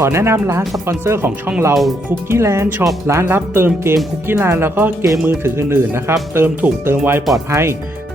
ขอแนะนำร้านสปอนเซอร์ของช่องเรา Cookie Land Shop ร้านรับเติมเกม Cookie Land แล้วก็เกมมือถืออื่นๆนะครับ เติมถูกเติมไวปลอดภัย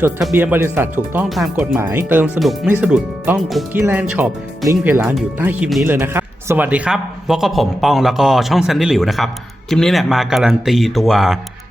จดทะเบียนบริษัทถูกต้องตามกฎหมาย เติมสนุกไม่สะดุดต้อง Cookie Land Shop ลิงก์เพจร้านอยู่ใต้คลิปนี้เลยนะครับ สวัสดีครับพบกับผมป้องแล้วก็ช่องแซนดี้หลิวนะครับ คลิปนี้เนี่ยมาการันตีตัว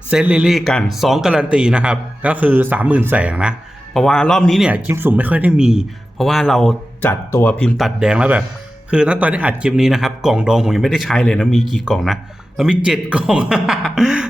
เซนลิลี่กัน 2 การันตีนะครับ ก็คือ 30,000แสงนะเพราะว่ารอบนี้เนี่ยคลิปสุ่มไม่ค่อยได้มี เพราะว่าเราจัดตัวพิมพ์ตัดแดงแล้วแบบ คือณตอนที่อัดคลิปนี้นะครับ กล่องดองผมยังไม่ได้ใช้เลยนะมีกี่กล่องนะเรามีเจ็ดกล่อง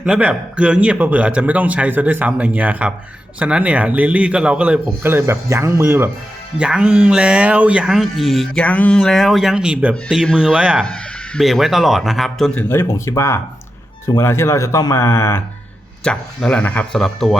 แล้วแบบเกลือเงียบเผื่ออาจจะไม่ต้องใช้ซะด้วยซ้ำอะไรเงี้ยครับ ฉะนั้นเนี่ยลิลลี่ก็เราก็เลยผมก็เลยแบบยั้งมือแบบ ยั้งแล้วยั้งอีกยั้งแล้วยั้งอีกแบบตีมือไว้อะเบรกไว้ตลอดนะครับ จนถึงเอ้ยผมคิดว่า ถึงเวลาที่เราจะต้องมาจัดแล้วแหละนะครับสำหรับตัว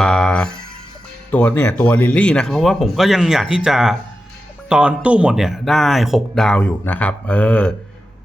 ตัวเนี่ยตัวลิลลี่นะครับเพราะว่าผมก็ยังอยากที่จะ ตอนตู้หมดเนี่ยได้ 6 ดาวอยู่นะครับ เออ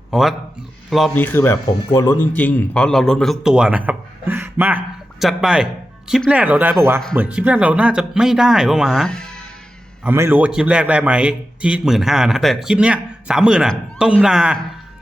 เพราะว่ารอบนี้คือแบบผมกลัวล้นจริง ๆ เพราะเราล้นไปทุกตัวนะครับ มาจัดไปคลิปแรกเราได้ปะวะ เหมือนคลิปแรกเราน่าจะไม่ได้ปะวะเอาไม่รู้ว่าคลิปแรกได้ไหมที่หมื่นห้านะแต่คลิปเนี้ยสามหมื่นอะ ต้องมา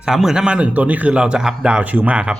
สามหมื่นถ้ามาหนึ่งตัวนี้คือเราจะอัพดาวชิลมากครับ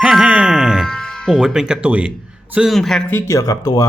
แฮ่ๆโอ้ยเป็นกระตุย ซึ่งแพ็คที่เกี่ยวกับตัว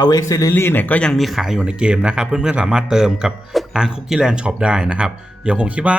a w a k e c e l l y เนี่ยก็ยังมีขายอยู่ในเกมนะครับ เพื่อนๆสามารถเติมกับร้าน Cookie Land Shop ได้นะครับ เดี๋ยวผมคิดว่า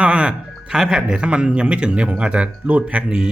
ท้ายแพ็คเนี่ยถ้ามันยังไม่ถึงเนี่ยผมอาจจะรูดแพ็คนี้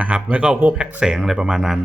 นะครับไม่ก็พวกแพ็คแสงอะไรประมาณนั้น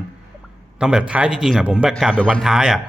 ต้องแบบท้ายจริงๆอะผมแบบกาดแบบวันท้ายอะ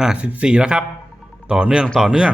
อะสิบสี่แล้วครับ ต่อเนื่องต่อเนื่อง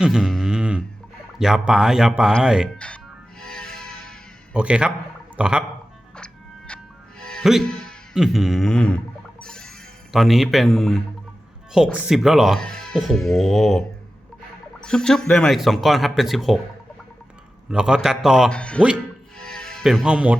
อื้อหือยาปาวไปโอเคครับ ต่อครับ เฮ้ย อือหือ ตอนนี้เป็นหกสิบแล้วเหรอ โอ้โหชึบๆได้มาอีกสองก้อนครับเป็นสิบหกแล้วก็จัดต่อ อุ้ย เป็นพ่อมด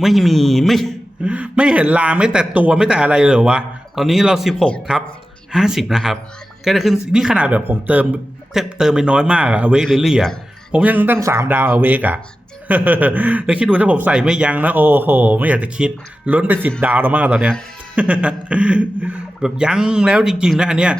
ไม่มีไม่ ไม่เห็นลาไม่แต่ตัวไม่แต่อะไรเลยวะ ตอนนี้เราสิบหกครับห้าสิบนะครับ ก็จะขึ้นนี่ขนาดแบบผมเติมเติมเติมไปน้อยมากอะเวกเลยลี่อะผมยังตั้งสามดาวอเวกอะ แล้วคิดดูถ้าผมใส่ไม่ยั้งนะ โอ้โห ไม่อยากจะคิด ล้นไปสิบดาวแล้วมั้งตอนเนี้ย แบบยั้งแล้วจริง ๆ นะ อันเนี้ย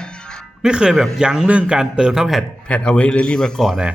ไม่เคยแบบยั้งเรื่องการเติมเท่าแพดแพดเอาไว้เรลี่มาก่อนนะ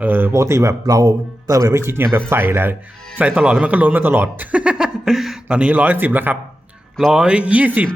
เออปกติแบบเราเติมแบบไม่คิดไงแบบใส่เลยใส่ตลอดแล้วมันก็ล้นมาตลอด ตอนนี้ร้อยสิบแล้วครับร้อยยี่สิบ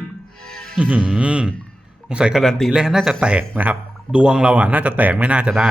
สงสัยการันตีแรกน่าจะแตกนะครับ ดวงเราอะน่าจะแตกไม่น่าจะได้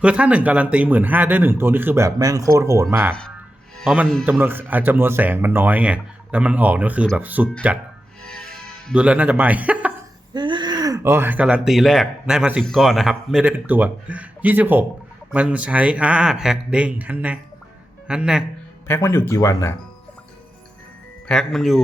คือถ้าหนึ่งการันตีหมื่นห้าได้หนึ่งตัวนี่คือแบบแม่งโคตรโหดมาก เพราะมันจำนวนอะจำนวนแสงมันน้อยไง แล้วมันออกเนี่ยคือแบบสุดจัด ดูแล้วน่าจะไม่โอ้ยการันตีแรกได้มาสิบก้อนนะครับ ไม่ได้เป็นตัวยี่สิบหกมันใช้อ้าแพ็คเด้งฮันแน่ฮันแน่แพ็คมันอยู่กี่วันอะแพ็คมันอยู่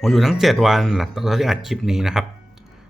ผมอยู่ทั้งเจ็ดวันหล่ะตอนที่อัดคลิปนี้นะครับ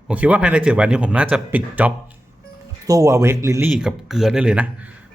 ผมคิดว่าภายในเจ็ดวันนี้ผมน่าจะปิดจ็อบ ตัวเวกลิลลี่กับเกลือได้เลยนะ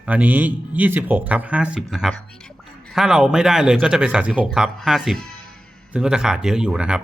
อันนี้ยี่สิบหกทับห้าสิบนะครับ ถ้าเราไม่ได้เลยก็จะเป็นสาสิบหกทับห้าสิบซึ่งก็จะขาดเยอะอยู่นะครับ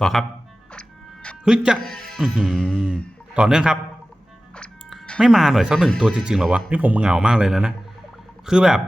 ต่อครับเฮ้ยจะอือหือต่อเนื่องครับ ไม่มาหน่อยสักหนึ่งตัวจริงๆหรอวะนี่ผมเหงามากเลยนะนะคือแบบ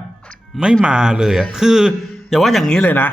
ไม่มาเลยอะคืออย่าว่าอย่างนี้เลยนะ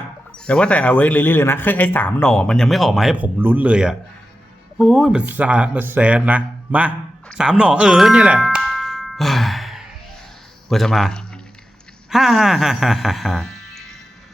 แต่ว่าแต่เอาไว้เลยเลยนะแค่ไอ้สามหน่อมันยังไม่ออกมาให้ผมลุ้นเลยอะโอ้ยมันซามันแซดนะ มา สามหน่อเออเนี่ยแหละเฮ้ยกว่าจะมาฮ่าฮ่าฮ่าฮ่าฮ่า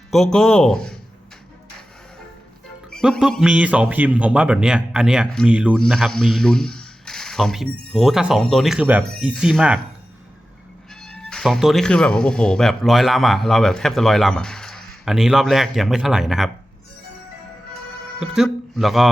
โกโก้ปุ๊บปุ๊บมีสองพิมพ์ผมว่าแบบเนี้ย อันเนี้ยมีลุ้นนะครับ มีลุ้นสองพิมพ์โหถ้าสองตัวนี้คือแบบอีซี่มากสองตัวนี้คือแบบโอ้โห แบบร้อยลำอะ เราแบบแทบจะร้อยลำอะ อันนี้รอบแรกยังไม่เท่าไหร่นะครับปึ๊บปึ๊บแล้วก็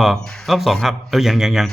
รอบสองครับ เออยังยังยัง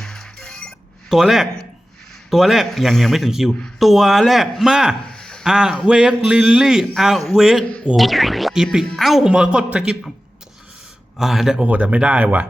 ตัวแรก ตัวแรกยังยังไม่ถึงคิว ตัวแรกมาอาเวกลิลลี่อาเวกโอ้อีพิเอ้าผมมากดสกิปอ่าได้โอ้โหแต่ไม่ได้ว่ะ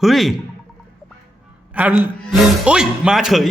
เฮ้ยอาลินโอ้ย มาเฉย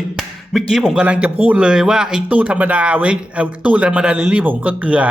เมื่อกี้ผมกำลังจะพูดเลยว่าไอ้ตู้ธรรมดาเวกตู้ธรรมดาลิลลี่ผมก็เกลือ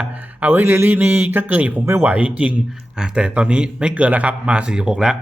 เอาเวกลิลลี่นี่ก็เกลือผมไม่ไหวจริง อ่าแต่ตอนนี้ไม่เกลือแล้วครับ มา46แล้ว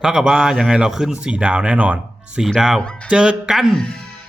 เฮ้ยเท่ากับว่ายังไงเราขึ้น 4 ดาวแน่นอน 4 ดาว เจอกัน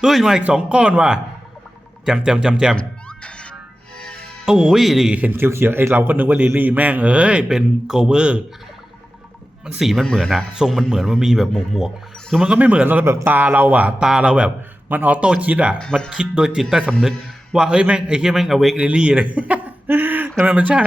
เฮ้ย มาอีก2ก้อนว่ะจำจำจำจำโอ้ยดิเห็นเขียวๆไอเราก็นึกว่าลิลี่แม่งเอ้ย เป็นโกเวอร์ มันสีมันเหมือนอะทรงมันเหมือนมันมีแบบหมวกหมวกคือมันก็ไม่เหมือนเราแบบตาเราอะตาเราแบบ มันออโต้คิดอะมันคิดโดยจิตใต้สำนึก ว่าเอ้ยแม่งไอ้เฮียแม่งอเวกลิลี่เลยทำไมมันใช่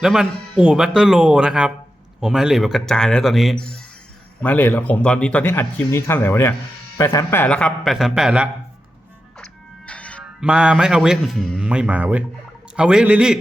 แล้วมันอูดบัตเตอร์โลนะครับผมไม้เลทแบบกระจายแล้วตอนนี้ ไม้เลทแล้วผมตอนนี้ตอนที่อัดคลิปนี้ท่าไหร่วะเนี่ยแปดแสนแปดแล้วครับแปดแสนแปดแล้วมาไหมเอาเวกไม่มาเว้ยอาเวกลิลี่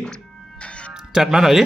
จัดมาหน่อยดิ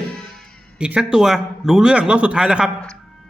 อีกสักตัวรู้เรื่องรอบสุดท้ายแล้วครับ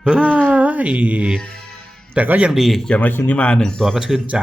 เฮ้ย แต่ก็ยังดีอย่างน้อยคลิปนี้มาหนึ่งตัวก็ชื่นใจ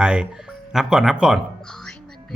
นับก่อนนับก่อน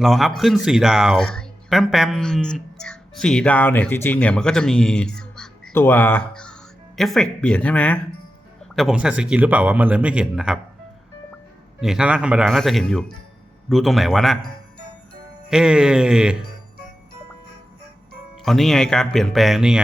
เราอัพขึ้นสี่ดาว แปมแปมสี่ดาวเนี่ย จริงๆเนี่ยมันก็จะมีตัวเอฟเฟกต์เปลี่ยนใช่ไหม แต่ผมใส่สกินหรือเปล่าว่ามันเลยไม่เห็นนะครับ นี่ถ้าร่างธรรมดาน่าจะเห็นอยู่ ดูตรงไหนวะน่ะเอออ๋อนี่ไงการเปลี่ยนแปลงนี่ไง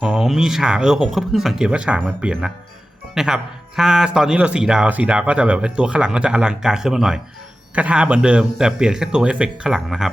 อ๋อมีฉากเออผมก็เพิ่งสังเกตว่าฉากมันเปลี่ยนนะนะครับ ถ้าตอนนี้เราสีดาวสีดาวก็จะแบบตัวข้างหลังก็จะอลังการขึ้นมาหน่อยคาถาเหมือนเดิมแต่เปลี่ยนแค่ตัวเอฟเฟกต์ข้างหลังนะครับ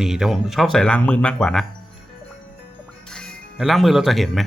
นี่แต่ผมชอบใส่ล่างมืดมากกว่านะแล่างมืดเราจะเห็นไหม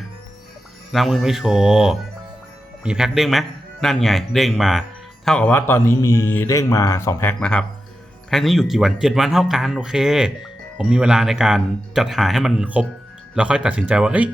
ล่างมืดไม่โชว์ มีแพ็คเด้งไหมนั่นไงเด้งมา เท่ากับว่าตอนนี้มีเด้งมาสองแพ็คนะครับ แพ็คนี้อยู่กี่วันเจ็ดวันเท่ากันโอเค ผมมีเวลาในการจัดหาให้มันครบ แล้วค่อยตัดสินใจว่าเอ้ย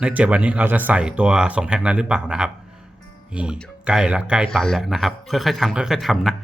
ในเจ็ดวันนี้เราจะใส่ตัวสองแพ็คนั้นหรือเปล่านะครับนี่ใกล้ละใกล้ตันแล้วนะครับ ค่อยๆทำค่อยๆทำนะ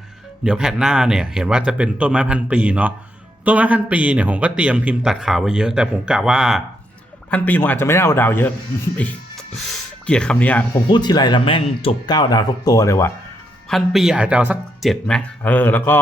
เดี๋ยวแผ่นหน้าเนี่ยเห็นว่าจะเป็นต้นไม้พันปีเนาะต้นไม้พันปีเนี่ยผมก็เตรียมพิมพ์ตัดขาวไว้เยอะ แต่ผมกะว่าพันปีผมอาจจะไม่ได้เอาดาวเยอะ เกลียดคำนี้อะผมพูดทีไรแล้วแม่งจบเก้าดาวทุกตัวเลยว่ะพันปีอาจจะเอาสักเจ็ดไหมเออ แล้วก็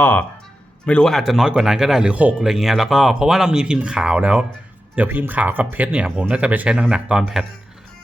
ไม่รู้อาจจะน้อยกว่านั้นก็ได้หรือหกอะไรเงี้ยแล้วก็เพราะว่าเรามีพิมพ์ขาวแล้ว เดี๋ยวพิมพ์ขาวกับเพชรเนี่ย ผมน่าจะไปใช้หนักๆตอนแพท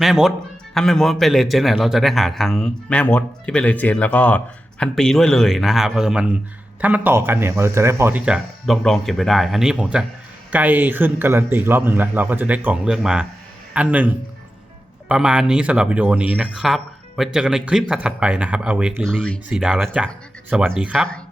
แม่มด ถ้าแม่มดเป็นเลเจนด์เนี่ยเราจะได้หาทั้งแม่มดที่เป็นเลเจนด์แล้วก็พันปีด้วยเลยนะครับเออมันถ้ามันต่อกันเนี่ยเราจะได้พอที่จะดองดองๆเก็บไว้ได้ อันนี้ผมจะใกล้ขึ้นการันตีอีกรอบหนึ่งแล้วเราก็จะได้กล่องเลือกมาอันหนึ่ง ประมาณนี้สำหรับวิดีโอนี้นะครับ ไว้เจอกันในคลิปถัดๆไปนะครับ Awake Lily สีดาวแล้วจ้ะสวัสดีครับ